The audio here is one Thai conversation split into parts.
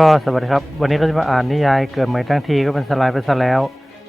ก็สวัสดีครับ วันนี้ก็จะมาอ่านนิยายเกิดใหม่ทั้งทีก็เป็นสลายไปซะแล้ว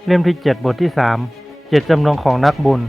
เล่มที่ 7 บทที่3เจ็ดจำนงของนักบุญ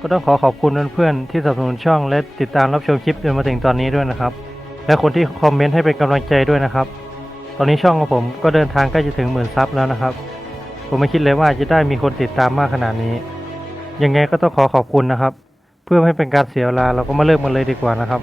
ก็ต้องขอขอบคุณเพื่อนๆที่สนับสนุนช่องและติดตามรับชมคลิปจนมาถึงตอนนี้ด้วยนะครับ และคนที่คอมเมนต์ให้เป็นกำลังใจด้วยนะครับ ตอนนี้ช่องของผมก็เดินทางใกล้จะถึงหมื่นซับแล้วนะครับ ผมไม่คิดเลยว่าจะได้มีคนติดตามมากขนาดนี้ ยังไงก็ต้องขอขอบคุณนะครับ เพื่อไม่ให้เป็นการเสียเวลาเราก็มาเริ่มกันเลยดีกว่านะครับ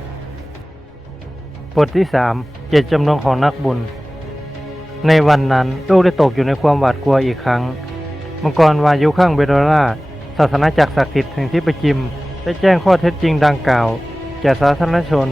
บทที่ 3 เจตจำนงของนักบุญ ในวันนั้นโลกได้ตกอยู่ในความหวาดกลัวอีกครั้ง มังกรวายุข้างเบโดราศาสนาจักรศักดิ์สิทธิ์แห่งที่ประจิม ได้แจ้งข้อเท็จจริงดังกล่าวแก่สาธารณชน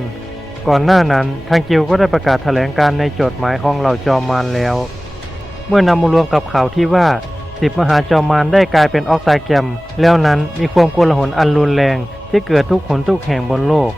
ก่อนหน้านั้นทางกิลก็ได้ประกาศแถลงการในจดหมายของเหล่าจอมมารแล้ว เมื่อนำมารวมกับข่าวที่ว่าสิบมหาจอมมารได้กลายเป็นออกไตแกมแล้วนั้นมีความโกลาหลอันรุนแรงที่เกิดทุกหนทุกแห่งบนโลก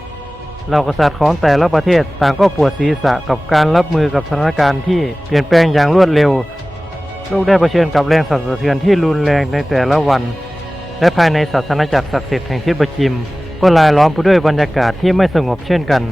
เหล่ากษัตริย์ของแต่ละประเทศต่างก็ปวดศีรษะกับการรับมือกับสถานการณ์ที่เปลี่ยนแปลงอย่างรวดเร็ว โลกได้เผชิญกับแรงสั่นสะเทือนที่รุนแรงในแต่ละวัน และภายในศาสนาจักรศักดิ์สิทธิ์แห่งทิศประจิม ก็ลายล้อมไปด้วยบรรยากาศที่ไม่สงบเช่นกัน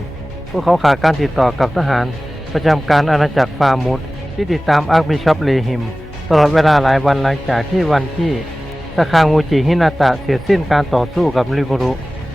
พวกเขาขาดการติดต่อกับทหาร ประจำการอาณาจักรฟามุดที่ติดตามอาร์คบิชอปเลหิม ตลอดเวลาหลายวันหลังจากที่วันที่ตะคางมูจิฮินาตะเสียสิ้นการต่อสู้กับริบุรุ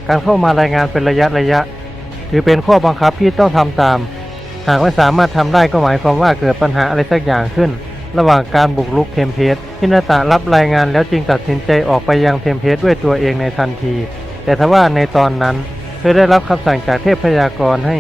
การเข้ามารายงานเป็นระยะระยะ ถือเป็นข้อบังคับที่ต้องทำตาม หากไม่สามารถทำได้ก็หมายความว่าเกิดปัญหาอะไรสักอย่างขึ้น ระหว่างการบุกรุกเทมเพสฮินาตะรับรายงานแล้วจึงตัดสินใจออกไปยังเทมเพสด้วยตัวเองในทันที แต่ทว่าในตอนนั้นเธอได้รับคำสั่งจากเทพพยากรณ์ให้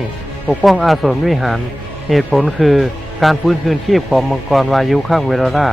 ปกป้องอาสมวิหาร เหตุผลคือการฟื้นคืนชีพของมังกรวายุข้างเวโรรา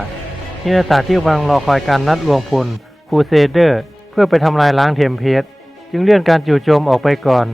ฮินาตะที่วางรอคอยการนัดรวมพลครูเซเดอร์ เพื่อไปทำลายล้างเทมเพสจึงเลื่อนการจู่โจมออกไปก่อน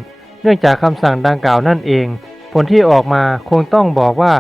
นื่องจากคำสั่งดังกล่าวนั่นเอง ผลที่ออกมาคงต้องบอกว่า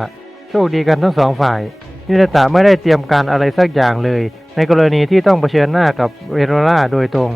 โชคดีกันทั้งสองฝ่ายนิรตะไม่ได้เตรียมการอะไรสักอย่างเลย ในกรณีที่ต้องเผชิญหน้ากับเวโรล่าโดยตรง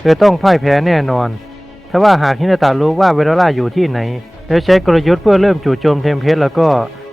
เธอต้องพ่ายแพ้แน่นอนถ้าว่าหากฮินาตะรู้ว่าเวโรล่าอยู่ที่ไหน แล้วใช้กลยุทธ์เพื่อเริ่มจู่โจมเทมเพสแล้วก็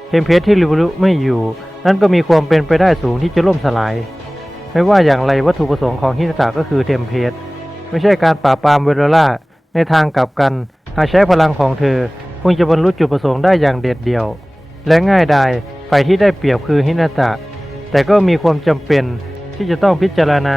เทมเพสที่ริวรุไม่อยู่ นั่นก็มีความเป็นไปได้สูงที่จะล่มสลาย ไม่ว่าอย่างไรวัตถุประสงค์ของฮินาตะก็คือเทมเพสไม่ใช่การปราบปรามเวโรล่าในทางกลับกัน หากใช้พลังของเธอคงจะบรรลุจุดประสงค์ได้อย่างเด็ดเดี่ยว และง่ายดายฝ่ายที่ได้เปรียบคือฮินาตะ แต่ก็มีความจำเป็นที่จะต้องพิจารณา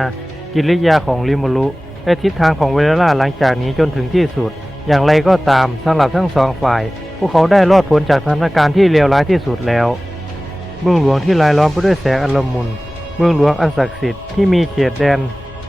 กิริยาของริมูรุและทิศทางของเวลลาหลังจากนี้จนถึงที่สุด อย่างไรก็ตามสำหรับทั้งสองฝ่าย พวกเขาได้รอดพ้นจากสถานการณ์ที่เลวร้ายที่สุดแล้วเมืองหลวงที่รายล้อมไปด้วยแสงอัลมุนเมืองหลวงอันศักดิ์สิทธิ์ที่มีเขตแดน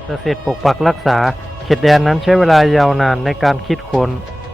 ศักดิ์สิทธิ์ปกปักรักษา เขตแดนนั้นใช้เวลายาวนานในการคิดค้น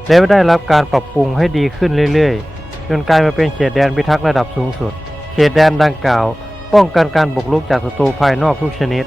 และได้รับการปรับปรุงให้ดีขึ้นเรื่อยๆ จนกลายมาเป็นเขตแดนพิทักษ์ระดับสูงสุด เขตแดนดังกล่าว ป้องกันการบุกรุกจากศัตรูภายนอกทุกชนิด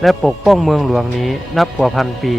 และปกป้องเมืองหลวงนี้นับกว่าพันปี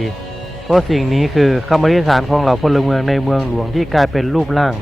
เพราะสิ่งนี้คือคำอธิษฐานของเหล่าพลเมืองในเมืองหลวงที่กลายเป็นรูปร่าง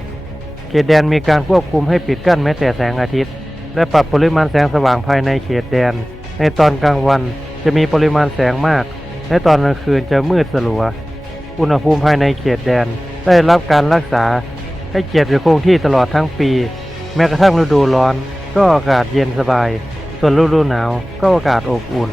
เขตแดนมีการควบคุมให้ปิดกั้นแม้แต่แสงอาทิตย์ และปรับปริมาณแสงสว่างภายในเขตแดน ในตอนกลางวันจะมีปริมาณแสงมาก และตอนกลางคืนจะมืดสลัว อุณหภูมิภายในเขตแดน ได้รับการรักษาให้เกียรติอยู่คงที่ตลอดทั้งปี แม้กระทั่งฤดูร้อน ก็อากาศเย็นสบาย ส่วนฤดูหนาวก็อากาศอบอุ่น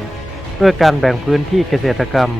ด้วยการแบ่งพื้นที่เกษตรกรรม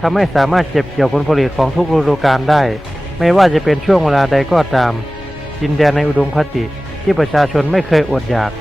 ทำให้สามารถเก็บเกี่ยวผลผลิตของทุกฤดูกาลได้ ไม่ว่าจะเป็นช่วงเวลาใดก็ตาม ดินแดนในอุดมคติที่ประชาชนไม่เคยอดอยาก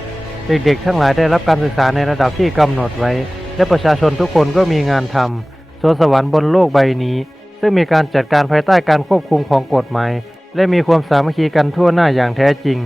เด็กๆ ทั้งหลายได้รับการศึกษาในระดับที่กำหนดไว้ และประชาชนทุกคนก็มีงานทำสวนสวรรค์บนโลกใบนี้ ซึ่งมีการจัดการภายใต้การควบคุมของกฎหมาย และมีความสามัคคีกันทั่วหน้าอย่างแท้จริง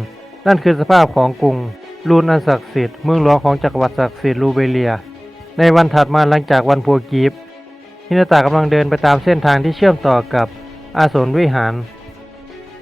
นั่นคือสภาพของกรุงลูนอันศักดิ์สิทธิ์เมืองหลวงของจักรวรรดิศักดิ์สิทธิ์ลูเบเลีย ในวันถัดมาหลังจากวันพัวกีฟฮินาตากำลังเดินไปตามเส้นทางที่เชื่อมต่อกับอาสนวิหาร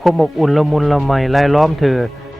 ความอบอุ่นละมุนละไมรายล้อมเธอ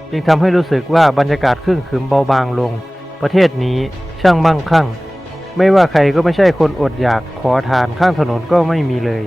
จึงทำให้รู้สึกว่าบรรยากาศครึ่งขรึมเบาบางลง ประเทศนี้ช่างมั่งคั่ง ไม่ว่าใครก็ไม่ใช่คนอดอยากขอทานข้างถนนก็ไม่มีเลย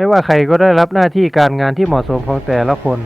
ไม่ว่าใครก็ได้รับหน้าที่การงานที่เหมาะสมของแต่ละคน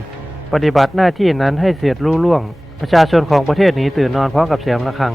ปฏิบัติหน้าที่นั้นให้เสร็จรุ่ล่วง ประชาชนของประเทศนี้ตื่นนอนพร้อมกับเสียงะระฆัง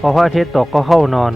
พอพระอาทิตย์ตกก็เข้านอน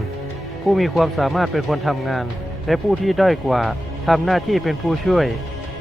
ผู้มีความสามารถเป็นคนทำงาน และผู้ที่ด้อยกว่าทำหน้าที่เป็นผู้ช่วย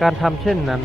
การทำเช่นนั้น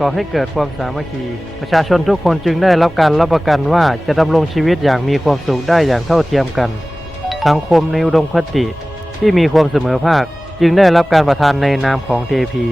ก่อให้เกิดความสามัคคี ประชาชนทุกคนจึงได้รับการรับประกันว่าจะดำรงชีวิตอย่างมีความสุขได้อย่างเท่าเทียมกัน สังคมในอุดมคติที่มีความเสมอภาค จึงได้รับการประทานในนามของเทพี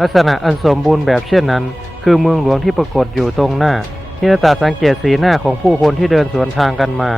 ลักษณะอันสมบูรณ์แบบเช่นนั้น คือเมืองหลวงที่ปรากฏอยู่ตรงหน้าฮินาตะสังเกตสีหน้าของผู้คนที่เดินสวนทางกันมา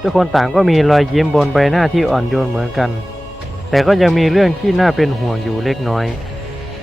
ทุกคนต่างก็มีรอยยิ้มบนใบหน้าที่อ่อนโยนเหมือนกัน แต่ก็ยังมีเรื่องที่น่าเป็นห่วงอยู่เล็กน้อย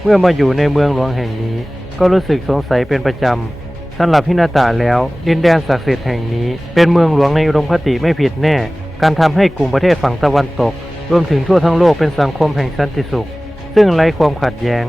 เมื่อมาอยู่ในเมืองหลวงแห่งนี้ ก็รู้สึกสงสัยเป็นประจำสำหรับฮินาตะแล้ว ดินแดนศักดิ์สิทธิ์แห่งนี้ เป็นเมืองหลวงในอุดมคติไม่ผิดแน่ การทำให้กลุ่มประเทศฝั่งตะวันตก รวมถึงทั่วทั้งโลกเป็นสังคมแห่งสันติสุข ซึ่งไร้ความขัดแย้ง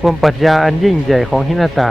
ความปรัชญาอันยิ่งใหญ่ของฮินาตะ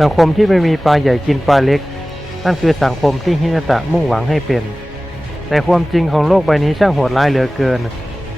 สังคมที่ไม่มีปลาใหญ่กินปลาเล็ก นั่นคือสังคมที่ฮินาตะมุ่งหวังให้เป็น แต่ความจริงของโลกใบนี้ช่างโหดร้ายเหลือเกิน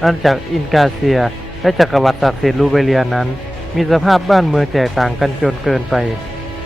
อาณาจักรอินกาเซีย และจักรวรรดิศักดิ์สิทธิ์ลูเบเลียนั้น มีสภาพบ้านเมืองแตกต่างกันจนเกินไป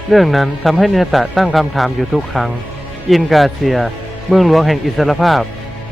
เรื่องนั้นทำให้เนตะตั้งคำถามอยู่ทุกครั้ง อินกาเซีย เมืองหลวงแห่งอิสรภาพ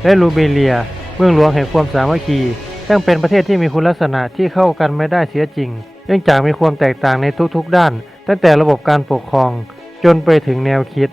และลูเบเลีย เมืองหลวงแห่งความสามัคคีช่งเป็นประเทศที่มีคุณลักษณะที่เข้ากันไม่ได้เสียจริง เนื่องจากมีความแตกต่างในทุกๆด้าน ตั้งแต่ระบบการปกครอง จนไปถึงแนวคิด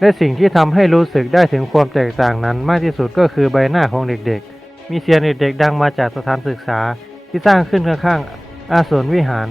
และสิ่งที่ทำให้รู้สึกได้ถึงความแตกต่างนั้นมากที่สุดก็คือใบหน้าของเด็กๆ มีเสียงเด็กๆดังมาจากสถานศึกษาที่สร้างขึ้นข้างๆ อาสนวิหาร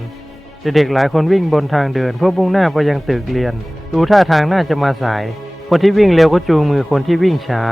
เด็กๆหลายคนวิ่งบนทางเดินเพื่อมุ่งหน้าไปยังตึกเรียน ดูท่าทางน่าจะมาสาย คนที่วิ่งเร็วก็จูงมือคนที่วิ่งช้า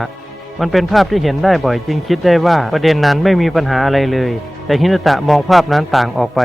มันเป็นภาพที่เห็นได้บ่อยจึงคิดได้ว่าประเด็นนั้นไม่มีปัญหาอะไรเลย แต่ฮินตะมองภาพนั้นต่างออกไป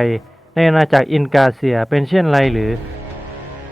ในอาณาจักรอินกาเซียเป็นเช่นไรหรือ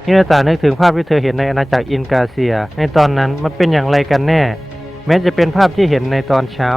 ฮินตานึกถึงภาพที่เธอเห็นในอาณาจักรอินกาเซีย ในตอนนั้นมันเป็นอย่างไรกันแน่ แม้จะเป็นภาพที่เห็นในตอนเช้า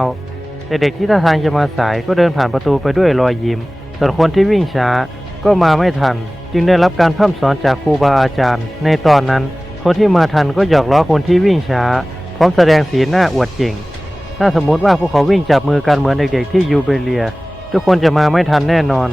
แต่เด็กที่ท่าทางจะมาสายก็เดินผ่านประตูไปด้วยรอยยิ้มส่วนคนที่วิ่งช้าก็มาไม่ทัน จึงได้รับการพร่ำสอนจากครูบาอาจารย์ ในตอนนั้นคนที่มาทันก็หยอกล้อคนที่วิ่งช้า พร้อมแสดงสีหน้าอวดเก่งถ้าสมมติว่าพวกเขาวิ่งจับมือกันเหมือนเด็กๆที่ยูเบเลีย ทุกคนจะมาไม่ทันแน่นอน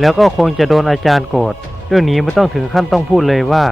แล้วก็คงจะโดนอาจารย์โกรธ เรื่องนี้ไม่ต้องถึงขั้นต้องพูดเลยว่า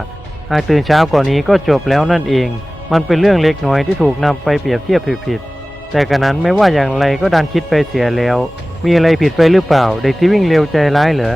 หากตื่นเช้ากว่านี้ก็จบแล้วนั่นเอง มันเป็นเรื่องเล็กน้อยที่ถูกนำไปเปรียบเทียบผิดๆ แต่กระนั้นไม่ว่าอย่างไรก็ดันคิดไปเสียแล้ว มีอะไรผิดไปหรือเปล่า เด็กที่วิ่งเร็วใจร้ายเหรอ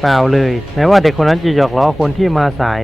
เปล่าเลยแม้ว่าเด็กคนนั้นจะหยอกล้อคนที่มาสาย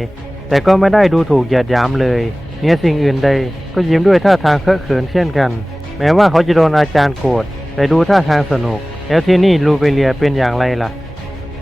แต่ก็ไม่ได้ดูถูกเหยียดยามเลย เนี่ยสิ่งอื่นใด ก็ยิ้มด้วยท่าทางเคอะเขินเช่นกัน แม้ว่าเขาจะโดนอาจารย์โกรธแต่ดูท่าทางสนุก แล้วที่นี่ลูเบเลียเป็นอย่างไรล่ะ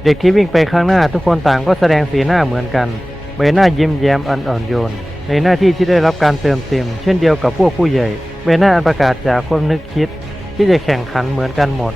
เด็กที่วิ่งไปข้างหน้าทุกคนต่างก็แสดงสีหน้าเหมือนกัน ใบหน้ายิ้มแย้มอันอ่อนโยน ในหน้าที่ที่ได้รับการเติมเต็ม เช่นเดียวกับพวกผู้ใหญ่ใบหน้าอันประกาศจากความนึกคิด ที่จะแข่งขันเหมือนกันหมด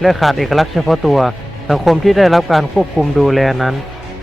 และขาดเอกลักษณ์เฉพาะตัว สังคมที่ได้รับการควบคุมดูแลนั้น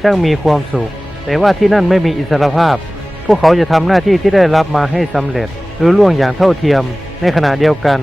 ช่างมีความสุข แต่ว่าที่นั่นไม่มีอิสรภาพ พวกเขาจะทำหน้าที่ที่ได้รับมาให้สำเร็จหรือล่วงอย่างเท่าเทียม ในขณะเดียวกัน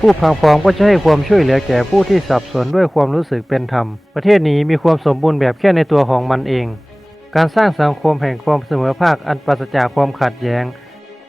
ผู้พังพอมก็จะให้ความช่วยเหลือแก่ผู้ที่สับสนด้วยความรู้สึกเป็นธรรม ประเทศนี้มีความสมบูรณ์แบบแค่ในตัวของมันเอง การสร้างสังคมแห่งความเสมอภาคอันปราศจากความขัดแย้ง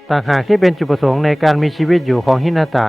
ต่างหากที่เป็นจุดประสงค์ในการมีชีวิตอยู่ของฮินาตะ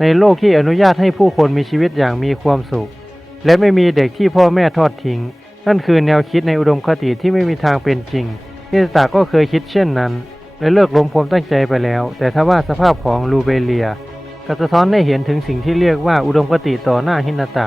ในโลกที่อนุญาตให้ผู้คนมีชีวิตอย่างมีความสุข และไม่มีเด็กที่พ่อแม่ทอดทิ้ง นั่นคือแนวคิดในอุดมคติที่ไม่มีทางเป็นจริง ฮินตะก็เคยคิดเช่นนั้นและเลิกล้มความตั้งใจไปแล้ว แต่ถ้าว่าสภาพของลูเบเลียก็สะท้อนให้เห็นถึงสิ่งที่เรียกว่าอุดมคติต่อหน้าหินาตะ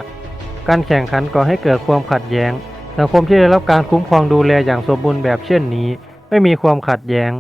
การแข่งขันก่อให้เกิดความขัดแย้ง สังคมที่ได้รับการคุ้มครองดูแลอย่างสมบูรณ์แบบเช่นนี้ ไม่มีความขัดแย้ง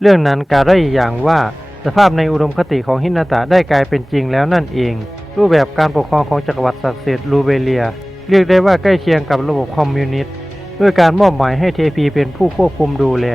เรื่องนั้นกาวได้อีกอย่างว่าสภาพในอุดมคติของหินาตะได้กลายเป็นจริงแล้วนั่นเอง รูปแบบการปกครองของจักรวรรดิศักดิ์สิทธิ์ลูเบเลีย เรียกได้ว่าใกล้เคียงกับระบบคอมมิวนิสต์ ด้วยการมอบหมายให้เทพีเป็นผู้ควบคุมดูแล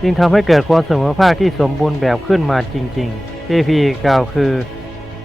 จึงทำให้เกิดความเสมอภาคที่สมบูรณ์แบบขึ้นมาจริงๆเทพีกล่าวคือ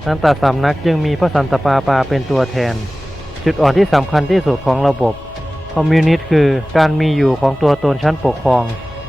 นันตสำนักจึงมีพระสันตปาปาเป็นตัวแทน จุดอ่อนที่สำคัญที่สุดของระบบ คอมมิวนิสต์คือการมีอยู่ของตัวตนชั้นปกครอง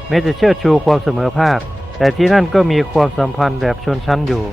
แม้จะเชิดชูความเสมอภาค แต่ที่นั่นก็มีความสัมพันธ์แบบชนชั้นอยู่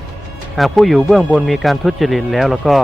หากผู้อยู่เบื้องบนมีการทุจริตแล้วแล้วก็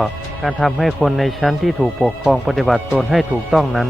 การทำให้คนในชั้นที่ถูกปกครองปฏิบัติตนให้ถูกต้องนั้น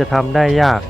จะทำได้ยาก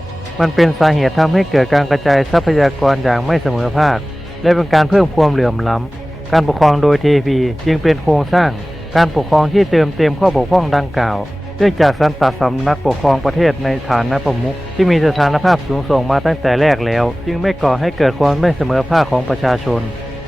มันเป็นสาเหตุทำให้เกิดการกระจายทรัพยากรอย่างไม่เสมอภาค และเป็นการเพิ่มความเหลื่อมล้ำ การปกครองโดยเทพีจึงเป็นโครงสร้าง การปกครองที่เติมเต็มข้อบกพร่องดังกล่าวเนื่องจากสันตสำนักปกครองประเทศในฐานะประมุขที่มีสถานภาพสูงส่งมาตั้งแต่แรกแล้ว จึงไม่ก่อให้เกิดความไม่เสมอภาคของประชาชน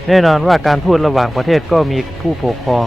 แน่นอนว่าการทูตระหว่างประเทศก็มีผู้ปกครอง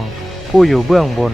ผู้อยู่เบื้องบน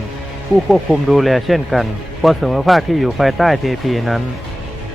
ผู้ควบคุมดูแลเช่นกันความเสมอภาคที่อยู่ภายใต้เทพีนั้น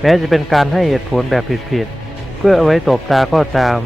แม้จะเป็นการให้เหตุผลแบบผิดๆเพื่อเอาไว้ตบตาก็ตาม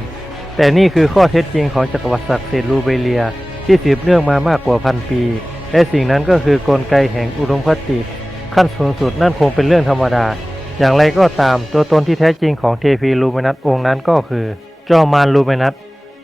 แต่นี่คือข้อเท็จจริงของจักรวรรดิศักดิ์สิทธิ์ลูเบเลีย ที่สืบเนื่องมามากกว่าพันปี และสิ่งนั้นก็คือกลไกแห่งอุดมคติ ขั้นสูงสุดนั่นคงเป็นเรื่องธรรมดา อย่างไรก็ตามตัวตนที่แท้จริงของเทพีลูเมนัสองค์นั้นก็คือจอมานลูเมนัส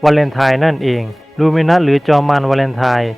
วาเลนไทน์นั่นเองลูเมนัสหรือจอมานวาเลนไทน์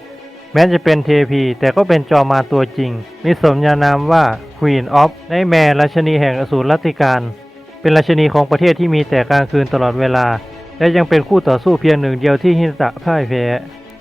แม้จะเป็นเทพีแต่ก็เป็นจอมาตัวจริง มีสมญานามว่า Queen of ในแม่ราชนีแห่งอสูรลัทธิการ เป็นราชนีของประเทศที่มีแต่กลางคืนตลอดเวลา และยังเป็นคู่ต่อสู้เพียงหนึ่งเดียวที่ฮินตะพ่ายแพ้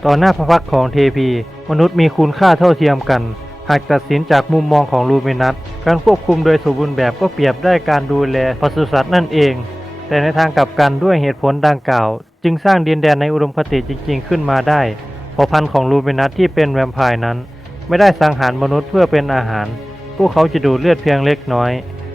ต่อหน้าพระพักของเทพี มนุษย์มีคุณค่าเท่าเทียมกัน หากตัดสินจากมุมมองของลูเมนัสการควบคุมโดยสมบูรณ์แบบก็เปรียบได้การดูแลปศุสัตว์นั่นเอง แต่ในทางกลับกันด้วยเหตุผลดังกล่าว จึงสร้างดินแดนในอุดมคติจริง ๆ ขึ้นมาได้ ผ่าพันธุ์ของลูเมนัสที่เป็นแวมไพร์นั้น ไม่ได้สังหารมนุษย์เพื่อเป็นอาหาร พวกเขาจะดูดเลือดเพียงเล็กน้อย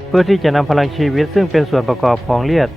เพื่อที่จะนำพลังชีวิตซึ่งเป็นส่วนประกอบของเลือด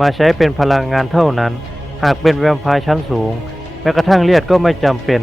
มาใช้เป็นพลังงานเท่านั้น หากเป็นแวมไพร์ชั้นสูง แม้กระทั่งเลือดก็ไม่จำเป็น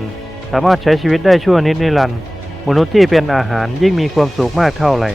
สามารถใช้ชีวิตได้ชั่วนิดนิรันดร์มนุษย์ที่เป็นอาหารยิ่งมีความสุขมากเท่าไหร่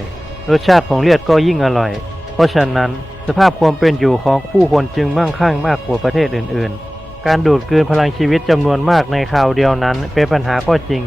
รสชาติของเลือดก็ยิ่งอร่อย เพราะฉะนั้นสภาพความเป็นอยู่ของผู้คนจึงมั่งคั่งมากกว่าประเทศอื่นๆ การดูดกลืนพลังชีวิตจำนวนมากในคราวเดียวนั้นเป็นปัญหาก็จริง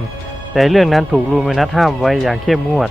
แต่เรื่องนั้นถูกลูเมนัสห้ามไว้อย่างเข้มงวด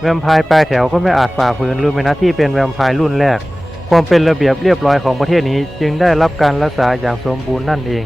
แวมไพร์ปลายแถวก็ไม่อาจฝ่าฝืนลูเมนัสที่เป็นแวมไพร์รุ่นแรก ความเป็นระเบียบเรียบร้อยของประเทศนี้จึงได้รับการรักษาอย่างสมบูรณ์นั่นเอง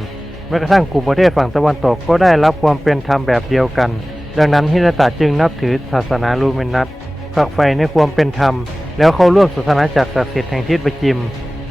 แม้กระทั่งกลุ่มประเทศฝั่งตะวันตกก็ได้รับความเป็นธรรมแบบเดียวกัน ดังนั้นฮินาตะจึงนับถือศาสนาลูเมนัสฝักใฝ่ในความเป็นธรรม แล้วเข้าร่วมศาสนาจักรศักดิ์สิทธิ์แห่งทิศประจิม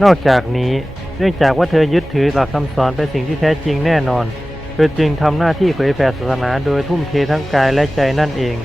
นอกจากนี้ เนื่องจากว่าเธอยึดถือหลักคำสอนเป็นสิ่งที่แท้จริงแน่นอน เธอจึงทำหน้าที่เผยแผ่ศาสนาโดยทุ่มเททั้งกายและใจนั่นเอง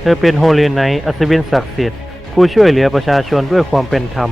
เธอเป็นโฮลีไนอัศวินศักดิ์สิทธิ์ผู้ช่วยเหลือประชาชนด้วยความเป็นธรรม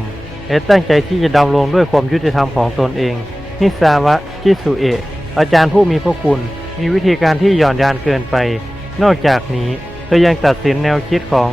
และตั้งใจที่จะดำรงด้วยความยุติธรรมของตนเองฮิซาวะคิสุเอะอาจารย์ผู้มีพระคุณ มีวิธีการที่หย่อนยานเกินไป นอกจากนี้เธอยังตัดสินแนวคิดของ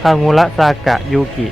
ทางูระซากะยูกิ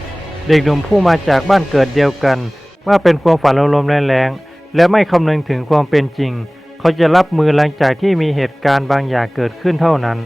เด็กหนุ่มผู้มาจากบ้านเกิดเดียวกัน ว่าเป็นความฝันลมๆแรงๆและไม่คำนึงถึงความเป็นจริง เขาจะรับมือหลังจากที่มีเหตุการณ์บางอย่างเกิดขึ้นเท่านั้น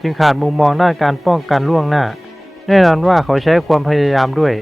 จึงขาดมุมมองด้านการป้องกันล่วงหน้า แน่นอนว่าเขาใช้ความพยายามด้วย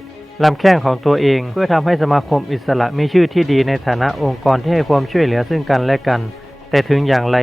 ลำแข้งของตัวเองเพื่อทำให้สมาคมอิสระมีชื่อที่ดีในฐานะองค์กรที่ให้ความช่วยเหลือซึ่งกันและกัน แต่ถึงอย่างไร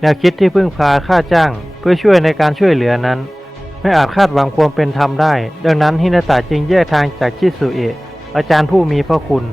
แนวคิดที่พึ่งพาค่าจ้าง เพื่อช่วยในการช่วยเหลือนั้น ไม่อาจคาดหวังความเป็นธรรมได้ ดังนั้นฮินาตะจึงแยกทางจากชิสุเอะ อาจารย์ผู้มีพระคุณ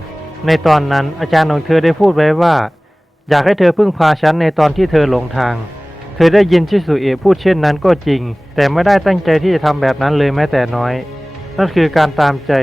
ในตอนนั้นอาจารย์ของเธอได้พูดไว้ว่า อยากให้เธอพึ่งพาฉันในตอนที่เธอหลงทาง เธอได้ยินชิสุเอะพูดเช่นนั้นก็จริง แต่ไม่ได้ตั้งใจที่จะทำแบบนั้นเลยแม้แต่น้อย นั่นคือการตามใจ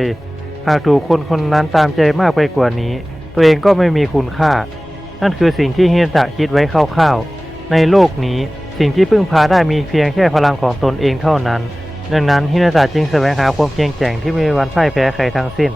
หากถูกคนคนนั้นตามใจมากไปกว่านี้ ตัวเองก็ไม่มีคุณค่า นั่นคือสิ่งที่ฮินตะคิดไว้คร่าวๆในโลกนี้สิ่งที่พึ่งพาได้มีเพียงแค่พลังของตนเองเท่านั้น ดังนั้นฮินาตะจึงแสวงหาความเพียงแกร่งที่ไม่มีวันพ่ายแพ้ใครทั้งสิ้น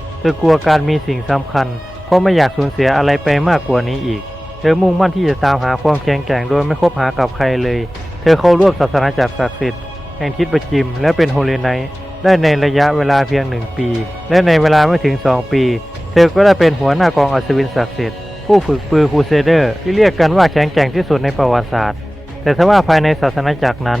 เธอกลัวการมีสิ่งสำคัญ เพราะไม่อยากสูญเสียอะไรไปมากกว่านี้อีก เธอมุ่งมั่นที่จะตามหาความแข็งแกร่งโดยไม่คบหากับใครเลย เธอเข้าร่วมศาสนาจักรศักดิ์สิทธิ์แห่งทิศประจิมและเป็นโฮเลไนท์ได้ในระยะเวลาเพียงหนึ่งปี และในเวลาไม่ถึงสองปี เธอก็ได้เป็นหัวหน้ากองอัศวินศักดิ์สิทธิ์ผู้ฝึกปือครูเซเดอร์ ที่เรียกกันว่าแข็งแกร่งที่สุดในประวัติศาสตร์ แต่ถ้าว่าภายในศาสนาจักรนั้น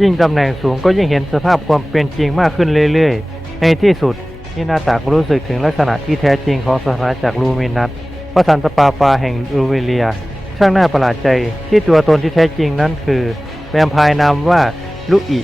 ยิ่งตำแหน่งสูงก็ยิ่งเห็นสภาพความเป็นจริงมากขึ้นเรื่อยๆ ในที่สุด ที่นาตากรู้สึกถึงลักษณะที่แท้จริงของศานาจักรลูมินัสพระสันตปาปาแห่งลูเวเลีย ช่างน่าประหลาดใจที่ตัวตนที่แท้จริงนั้นคือแวมพร์นามว่าลุอิ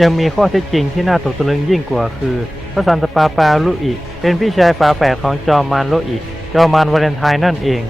ยังมีข้อเท็จจริงที่น่าตกตะลึงยิ่งกว่าคือ พระสันตปาปาลุอิเป็นพี่ชายฝาแฝดของจอมมารโลอิจอมมารวาเลนไทน์นั่นเอง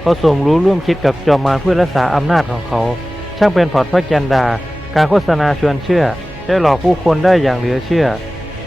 เขาสมรู้ร่วมคิดกับจอมมารเพื่อรักษาอำนาจของเขา ช่างเป็นพอร์ตพระจันดา การโฆษณาชวนเชื่อได้หลอกผู้คนได้อย่างเหลือเชื่อ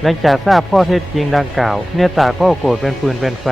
หลังจากทราบข้อเท็จจริงดังกล่าว เนตาก็โกรธเป็นฟืนเป็นไฟ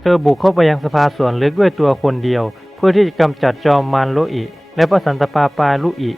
เธอบุกเข้าไปยังสภาส่วนลึกด้วยตัวคนเดียว เพื่อที่จะกำจัดจอมมารโลอิ และพระสันตปาปาลุอิ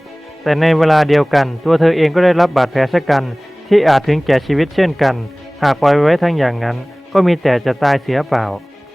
แต่ในเวลาเดียวกัน ตัวเธอเองก็ได้รับบาดแผลชะกันที่อาจถึงแก่ชีวิตเช่นกัน หากปล่อยไว้ทั้งอย่างนั้น ก็มีแต่จะตายเสียเปล่า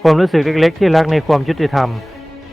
ความรู้สึกเล็กๆ ที่รักในความยุติธรรม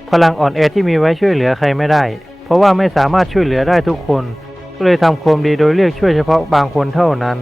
พลังอ่อนแอที่มีไว้ช่วยเหลือใครไม่ได้ เพราะว่าไม่สามารถช่วยเหลือได้ทุกคน ก็เลยทำความดีโดยเลือกช่วยเฉพาะบางคนเท่านั้น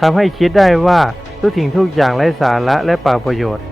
ทำให้คิดได้ว่าทุกสิ่งทุกอย่างไร้สาระและเปล่าประโยชน์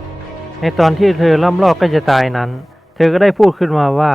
ในตอนที่เธอล่ำลอกก็จะตายนั้น เธอก็ได้พูดขึ้นมาว่า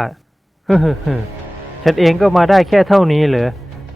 ฮึฮึฮึฉันเองก็มาได้แค่เท่านี้เหรอ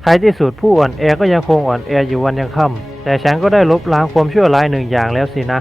ท้ายที่สุดผู้อ่อนแอก็ยังคงอ่อนแออยู่วันยังค่ำแต่ฉันก็ได้ลบล้างความชั่วร้ายหนึ่งอย่างแล้วสินะ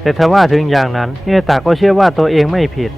แต่ถ้าว่าถึงอย่างนั้นฮิเนตาก็เชื่อว่าตัวเองไม่ผิด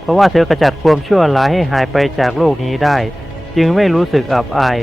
เพราะว่าเธอกระจัดความชั่วร้ายให้หายไปจากโลกนี้ได้ จึงไม่รู้สึกอับอาย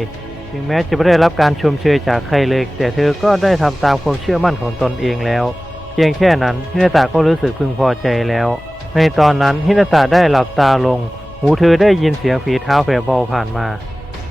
ถึงแม้จะไม่ได้รับการชมเชยจากใครเลย แต่เธอก็ได้ทำตามความเชื่อมั่นของตนเองแล้ว เพียงแค่นั้นฮิเนตาก็รู้สึกพึงพอใจแล้ว ในตอนนั้นฮินาตะได้หลับตาลง หูเธอได้ยินเสียงฝีเท้าแผ่เบาผ่านมา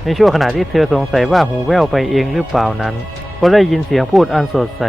ในช่วงขณะที่เธอสงสัยว่าหูแว่วไปเองหรือเปล่านั้น ก็ได้ยินเสียงพูดอันสดใส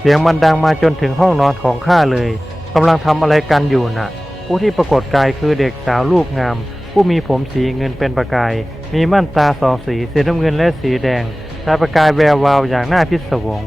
เสียงมันดังมาจนถึงห้องนอนของข้าเลยกำลังทำอะไรกันอยู่น่ะ ผู้ที่ปรากฏกายคือเด็กสาวรูปงาม ผู้มีผมสีเงินเป็นประกาย มีม่านตาสองสีสีน้ำเงินและสีแดงตาประกายแวววาวอย่างน่าพิศวง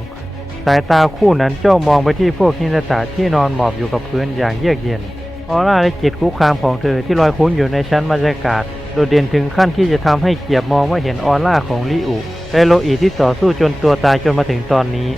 สายตาคู่นั้นจ้องมองไปที่พวกฮินาตะที่นอนหมอบอยู่กับพื้นอย่างเยือกเย็น ออร่าและจิตคุกคามของเธอที่ลอยคุ้นอยู่ในชั้นบรรยากาศ โดดเด่นถึงขั้นที่จะทำให้เกียบมองว่าเห็นออร่าของลิอุและโลอีที่ต่อสู้จนตัวตายจนมาถึงตอนนี้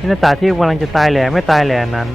ฮินาตะที่กำลังจะตายแหล่ไม่ตายแหล่นั้น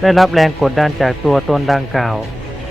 ได้รับแรงกดดันจากตัวตนดังกล่าว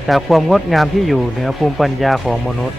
จากความงดงามที่อยู่เหนือภูมิปัญญาของมนุษย์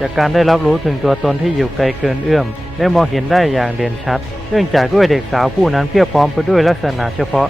จากการได้รับรู้ถึงตัวตนที่อยู่ไกลเกินเอื้อม และมองเห็นได้อย่างเด่นชัด เนื่องจากด้วยเด็กสาวผู้นั้นเพียบพร้อมไปด้วยลักษณะเฉพาะ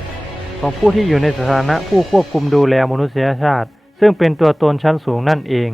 ของผู้ที่อยู่ในสถานะผู้ควบคุมดูแลมนุษยชาติ ซึ่งเป็นตัวตนชั้นสูงนั่นเอง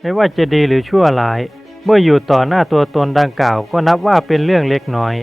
ไม่ว่าจะดีหรือชั่วร้าย เมื่ออยู่ต่อหน้าตัวตนดังกล่าว ก็นับว่าเป็นเรื่องเล็กน้อย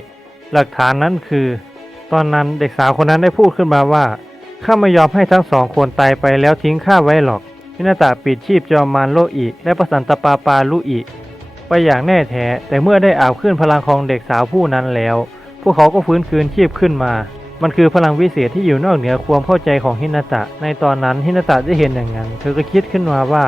หลักฐานนั้นคือ ตอนนั้นเด็กสาวคนนั้นได้พูดขึ้นมาว่าข้าไม่ยอมให้ทั้งสองคนตายไปแล้วทิ้งข้าไว้หรอก พินาตาปิดชีพจอมมารโลอิและประสันตปาปาลุอิไปอย่างแน่แท้ แต่เมื่อได้อาบขึ้นพลังของเด็กสาวผู้นั้นแล้ว พวกเขาก็ฟื้นคืนชีพขึ้นมา มันคือพลังวิเศษที่อยู่นอกเหนือความเข้าใจของฮินาตะ ในตอนนั้นฮินาตะได้เห็นอย่างนั้น เธอก็คิดขึ้นมาว่า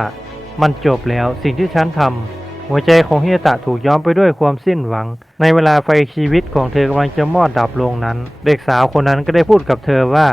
มันจบแล้วสิ่งที่ฉันทำหัวใจของฮินาตะถูกย้อมไปด้วยความสิ้นหวัง ในเวลาไฟชีวิตของเธอกำลังจะมอดดับลงนั้น เด็กสาวคนนั้นก็ได้พูดกับเธอว่า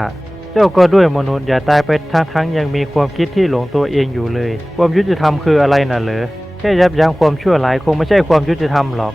เจ้าก็ด้วยมนุษย์อย่าตายไปทั้งๆยังมีความคิดที่หลงตัวเองอยู่เลย ความยุติธรรมคืออะไรน่ะเหรอแค่ยับยั้งความชั่วร้ายคงไม่ใช่ความยุติธรรมหรอก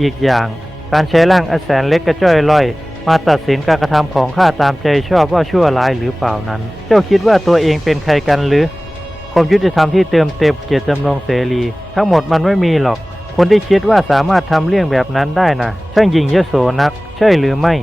อีกอย่าง การใช้ร่างอแสนเล็กกระจ้อยล่อย มาตัดสินการกระทำของข้าตามใจชอบว่าชั่วร้ายหรือเปล่านั้น เจ้าคิดว่าตัวเองเป็นใครกันหรือความยุติธรรมที่เติมเต็มเกียรติจำนงเสรี ทั้งหมดมันไม่มีหรอก คนที่คิดว่าสามารถทำเรื่องแบบนั้นได้นะช่างยิงยโสนัก ใช่หรือไม่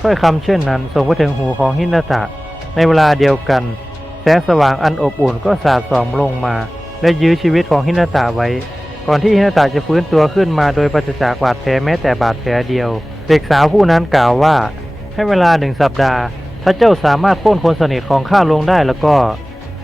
ถ้อยคำเช่นนั้นส่งไปถึงหูของฮินาตะ ในเวลาเดียวกัน แสงสว่างอันอบอุ่นก็สาดส่องลงมา และยื้อชีวิตของฮินาตะไว้ ก่อนที่ฮินาตะจะฟื้นตัวขึ้นมาโดยปราศจากบาดแผลแม้แต่บาดแผลเดียว เด็กสาวผู้นั้นกล่าวว่า ให้เวลาหนึ่งสัปดาห์ ถ้าเจ้าสามารถโค่นคนสนิทของข้าลงได้แล้วก็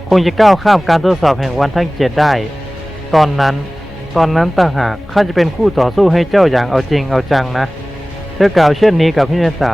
คงจะก้าวข้ามการทดสอบแห่งวันทั้งเจ็ดได้ ตอนนั้น ตอนนั้นต่างหากข้าจะเป็นคู่ต่อสู้ให้เจ้าอย่างเอาจริงเอาจังนะ เธอกล่าวเช่นนี้กับฮินาตะ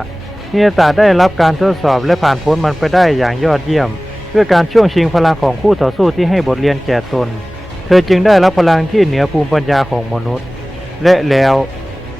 นาตะได้รับการทดสอบและผ่านพ้นมันไปได้อย่างยอดเยี่ยม ด้วยการช่วงชิงพลังของคู่ต่อสู้ที่ให้บทเรียนแก่ตน เธอจึงได้รับพลังที่เหนือภูมิปัญญาของมนุษย์ และแล้ว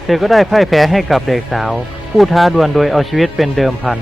เธอก็ได้พ่ายแพ้ให้กับเด็กสาว ผู้ท้าดวลโดยเอาชีวิตเป็นเดิมพัน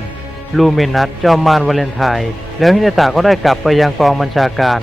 ลูเมนัสจอมมารวาเลนไทน์แล้วฮินาตะก็ได้กลับไปยังกองบัญชาการ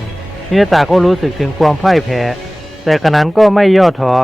ฮินาตะก็รู้สึกถึงความพ่ายแพ้ แต่กระนั้นก็ไม่ย่อท้อ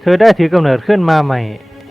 เธอได้ถือกำเนิดขึ้นมาใหม่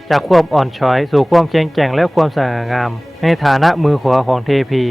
จากความอ่อนช้อย สู่ความแข็งแกร่งและความสง่างาม ในฐานะมือขวาของเทพี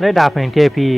และดาบแห่งเทพี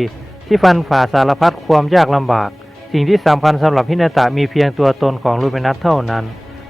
ที่ฟันฝ่าสารพัดความยากลำบาก สิ่งที่สำคัญสำหรับพินาตะมีเพียงตัวตนของลูเมนัสเท่านั้น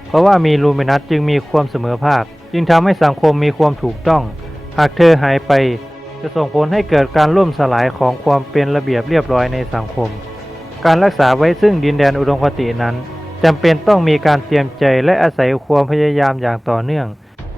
เพราะว่ามีลูเมนัสจึงมีความเสมอภาค จึงทำให้สังคมมีความถูกต้อง หากเธอหายไป จะส่งผลให้เกิดการล่มสลายของความเป็นระเบียบเรียบร้อยในสังคม การรักษาไว้ซึ่งดินแดนอุดมคตินั้น จำเป็นต้องมีการเตรียมใจและอาศัยความพยายามอย่างต่อเนื่อง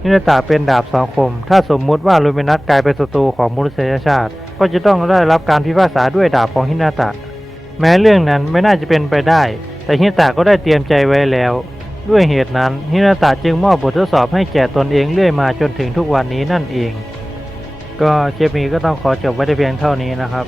ฮินาตะเป็นดาบสังคม ถ้าสมมุติว่าลูเมนัสกลายเป็นศัตรูของมนุษยชาติ ก็จะต้องได้รับการพิพากษาด้วยดาบของฮินาตะ แม้เรื่องนั้นไม่น่าจะเป็นไปได้ แต่ฮินาตะก็ได้เตรียมใจไว้แล้ว ด้วยเหตุนั้นฮินาตะจึงมอบบททดสอบให้แก่ตนเองเรื่อยมาจนถึงทุกวันนี้นั่นเอง ก็คลิปนี้ก็ต้องขอจบไว้แต่เพียงเท่านี้นะครับ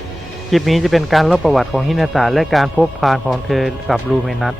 คลิปนี้จะเป็นการลบประวัติของฮินาตะและการพบพานของเธอกับลูเมนัส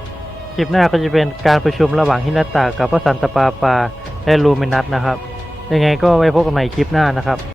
ลิปหน้าก็จะเป็นการประชุมระหว่างฮินาตะกับพระสันตะปาปาและลูเมนัสนะครับ ยังไงก็ไว้พบกันใหม่คลิปหน้านะครับ